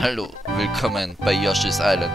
Hallo, willkommen bei Yoshi's Island.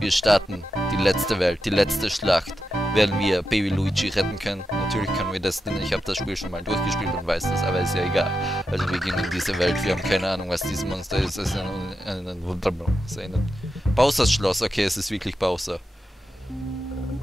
Wir starten die letzte Welt, die letzte Schlacht. Werden wir Baby Luigi retten können? Natürlich können wir das, denn ich habe das Spiel schon mal durchgespielt und weiß das, aber ist ja egal. Also wir gehen in diese Welt, wir haben keine Ahnung, was dieses Monster ist. Es ist ein, ein, ein, Bowsers Schloss, okay, es ist wirklich Bowser.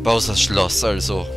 Bowsers Schloss, also.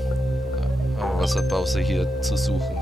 Aber was hat Bowser hier zu suchen?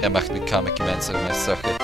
Er macht mit Kamek eine Sache.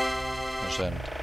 Anscheinend.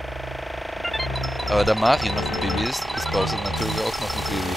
Aber da Mario noch ein Baby ist, ist Bowser natürlich auch noch ein Baby.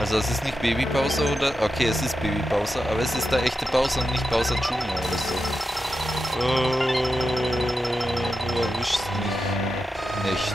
Also es ist nicht Baby Bowser oder... Okay, es ist Baby Bowser, aber es ist der echte Bowser und nicht Bowser Junior oder so. Oh, du erwischst mich nicht.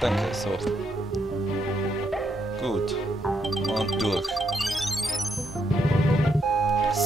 Danke, so. Gut. Und durch.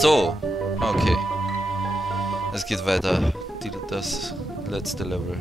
So. Okay. Es geht weiter. Die, das letzte Level.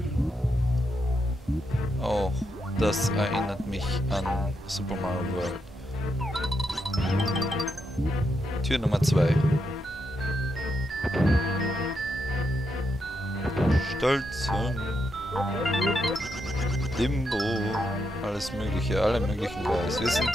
Oh, das erinnert mich an Super Mario World. Tür Nummer 2. Stolzen. Limbo. Alles mögliche, alle möglichen Guys. Wir sind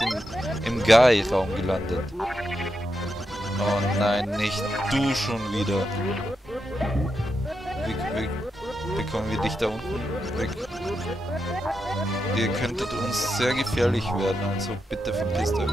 in, im Guy-Raum gelandet. Oh nein, nicht du schon wieder. Wie, wie bekommen wir dich da unten weg? Ihr könntet uns sehr gefährlich werden, also bitte verpisst euch.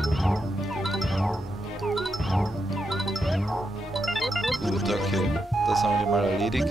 Gut, okay. Das haben wir mal erledigt.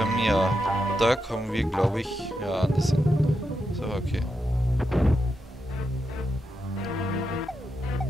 Ähm, ja, da kommen wir, glaube ich, ja, anders hin. So, okay.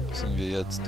Wo sind wir jetzt?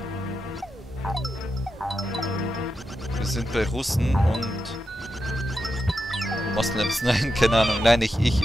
Wir sind bei Russen und Moslems. Nein, keine Ahnung. Nein, ich, ich.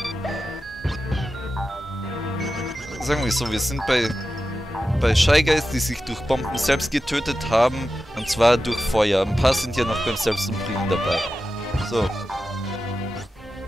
Sagen wir so, wir sind bei bei Shy Guys, die sich durch Bomben selbst getötet haben. Und zwar durch Feuer. Ein paar sind ja noch beim Selbstumbringen dabei. So.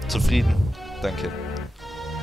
Zufrieden. Danke.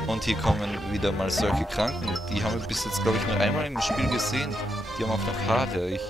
Und hier kommen wieder mal solche Kranken. Die haben wir bis jetzt, glaube ich, nur einmal im Spiel gesehen. Die haben auch noch Haare. Ich,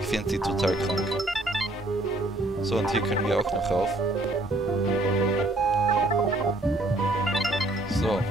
ich finde die total krank. So, und hier können wir auch noch rauf. So.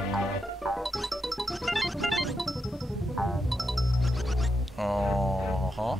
Aha.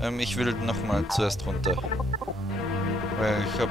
Ähm, ich will nochmal zuerst runter. Weil ich hab...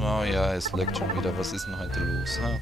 Oh ja, es leckt schon wieder. Was ist denn heute los? Ha?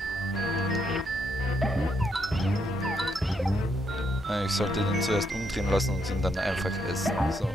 Ich sollte den zuerst umdrehen lassen und ihn dann einfach essen. So.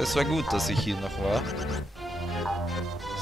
Es war gut, dass ich hier noch war.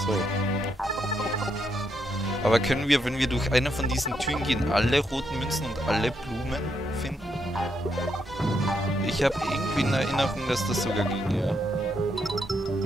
So. Aber können wir, wenn wir durch eine von diesen Türen gehen, alle roten Münzen und alle Blumen finden? Ich habe irgendwie in Erinnerung, dass das sogar ging, ja.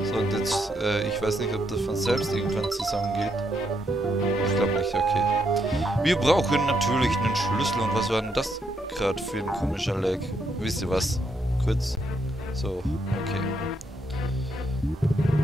So, und jetzt, äh, ich weiß nicht, ob das von selbst irgendwann zusammengeht. Ich glaube nicht, okay. Wir brauchen natürlich einen Schlüssel. Und was war denn das gerade für ein komischer Lag? Wisst ihr was? Kurz. So, okay.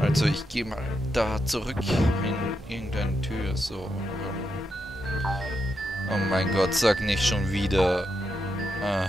Also ich gehe mal da zurück in irgendeine Tür. So. Ähm. Oh mein Gott, sag nicht schon wieder. Ah.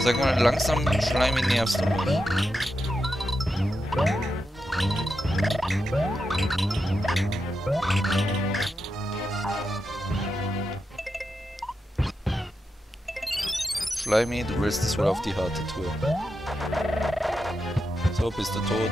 Sag mal, langsam, Schleimi, nervst du mich. Schleimi, du willst es wohl auf die harte Tour. So, bist du tot.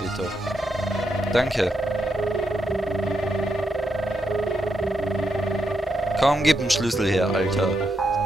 Geht doch. Danke. Komm, gib den Schlüssel her, Alter.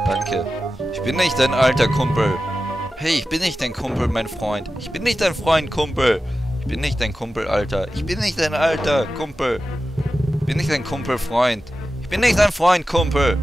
Danke. Ich bin nicht dein alter Kumpel. Hey, ich bin nicht dein Kumpel, mein Freund. Ich bin nicht dein Freund, Kumpel. Ich bin nicht dein Kumpel, Alter. Ich bin nicht dein alter Kumpel. Ich bin nicht dein Kumpel, Freund. Ich bin nicht dein Freund, Kumpel.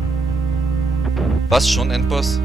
Was schon, Endboss?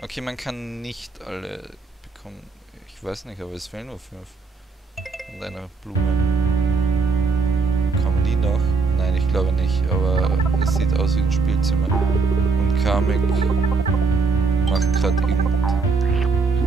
Okay, man kann nicht alle bekommen. Ich weiß nicht, aber es fehlen nur fünf. Und eine Blume. Kommen die noch? Nein, ich glaube nicht, aber es sieht aus wie ein Spielzimmer. Und Kamek macht gerade irgend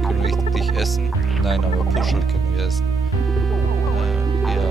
können wir dich essen? Nein, aber Puschel können wir essen. Äh, ja.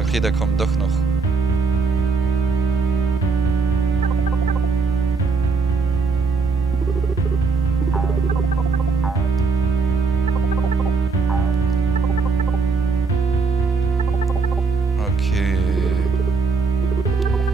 Okay, da kommen doch noch.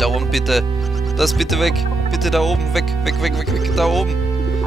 Da bitte. Das bitte weg. Bitte da oben. Weg, weg, weg, weg, weg. Da oben.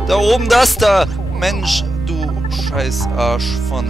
Da oben, das da. Mensch, du scheiß Arsch von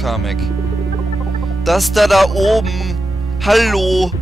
Kamek. Das da da oben. Hallo.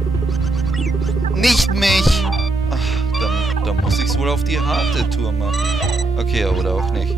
Nicht mich. Ach, dann, dann muss ich's wohl auf die harte Tour machen. Okay, oder auch nicht.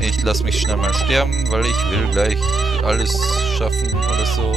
Ich lass mich schnell mal sterben, weil ich will gleich alles schaffen oder so.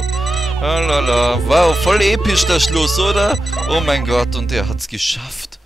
Lalala. Wow, voll episch der Schluss, oder? Oh mein Gott, und er hat's geschafft.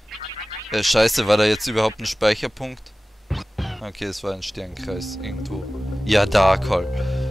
Äh, scheiße, war da jetzt überhaupt ein Speicherpunkt? Okay, es war ein Sternkreis irgendwo. Ja, da, Call.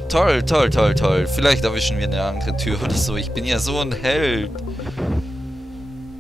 Toll, toll, toll, toll. Vielleicht erwischen wir eine andere Tür oder so. Ich bin ja so ein Held.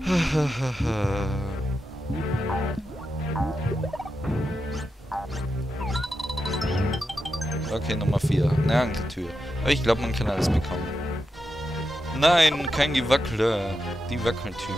Okay, Nummer 4. Eine andere Tür. Aber ich glaube, man kann alles bekommen. Nein, kein Gewackler. Die Wackeltür.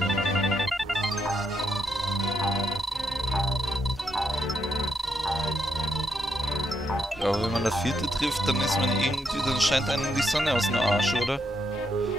Aber wenn man das vierte trifft, dann ist man irgendwie, dann scheint einem die Sonne aus dem Arsch, oder?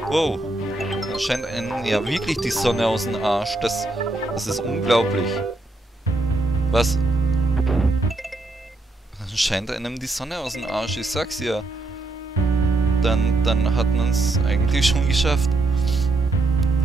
Wow. Dann scheint einem ja wirklich die Sonne aus dem Arsch. Das, das ist unglaublich. Was? Dann scheint einem die Sonne aus dem Arsch, ich sag's ja. Dann, dann hat man es eigentlich schon geschafft.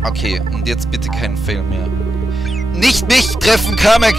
Okay, und jetzt bitte kein Fail mehr. Nicht mich treffen, Kamek!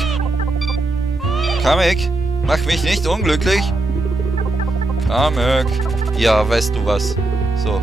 Kamek, mach mich nicht unglücklich. Kamek. Ja, weißt du was. So.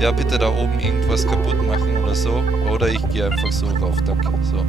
Ja, bitte da oben irgendwas kaputt machen oder so. Oder ich gehe einfach so rauf, danke. So.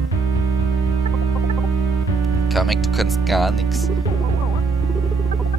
Kamek, du kannst gar nichts.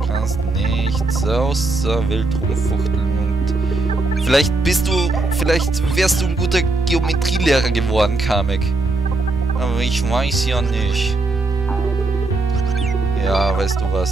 Kannst nichts außer wild rumfuchteln und... Vielleicht bist du... Vielleicht wärst du ein guter Geometrielehrer geworden, Kamek. Aber ich weiß ja nicht. Ja, weißt du was.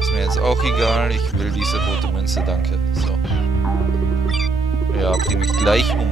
Ist mir jetzt auch egal. Ich will diese rote Münze, danke. So. Ja, bring mich gleich um.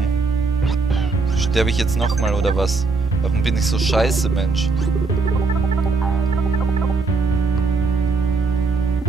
Sterbe ich jetzt nochmal oder was? Warum bin ich so scheiße, Mensch?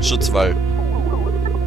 Schutzwall.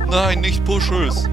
Nein, nicht Puschels.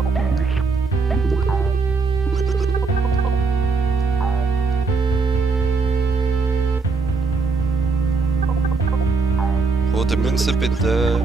Rote Münze bitte.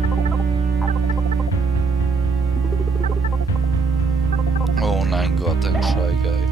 Oh nein Gott, ein Scheigeil.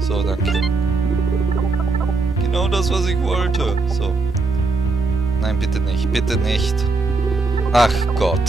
So, danke. Genau das, was ich wollte. So. Nein, bitte nicht. Bitte nicht. Ach Gott.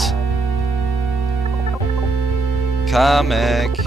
Kamek.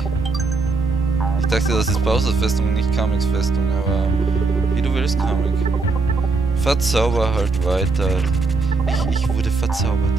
Ich dachte, das ist Bowsers Festung und nicht Kameks Festung, aber wie du willst, Kamek. Verzauber halt weiter. Ich, ich wurde verzaubert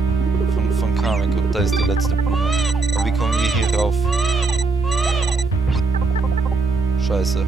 von, von Kamek und da ist die letzte Blume. Aber wie kommen wir hier rauf? Scheiße.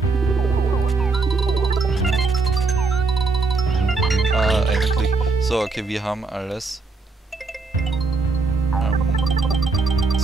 Ah, eigentlich. So, okay, wir haben alles.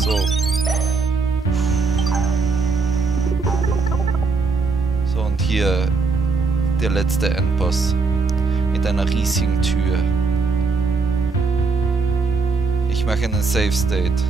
So. So, und hier der letzte Endboss. Mit einer riesigen Tür. Ich mache einen Safe State.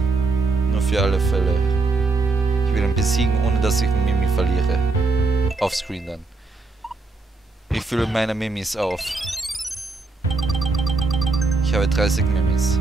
Nur für alle Fälle. Ich will ihn besiegen, ohne dass ich einen Mimi verliere. Offscreen dann. Ich fülle meine Mimis auf. Ich habe 30 Mimis.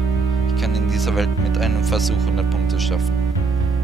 Ich kann in dieser Welt mit einem Versuch 100 Punkte schaffen.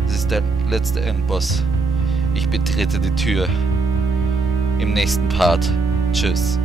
Es ist der letzte Endboss. Ich betrete die Tür. Im nächsten Part. Tschüss.